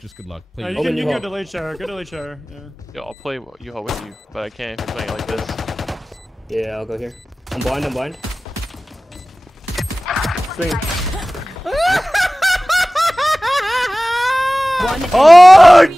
Just good luck. No, you can, you can oh, go to delayed shower. Go delayed shower. Yeah. Yo, I'll play U-Hall with you, but I can't if you're playing it like this. Yeah, I'll go here. I'm blind. I'm blind. Swing. Oh!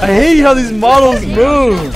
I hate how these models move.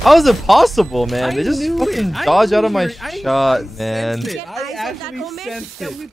How is it possible, man? I They just fucking it. Dodge out of my it. shot, I man. I actually sensed it.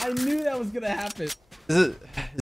I knew that was gonna happen. Is it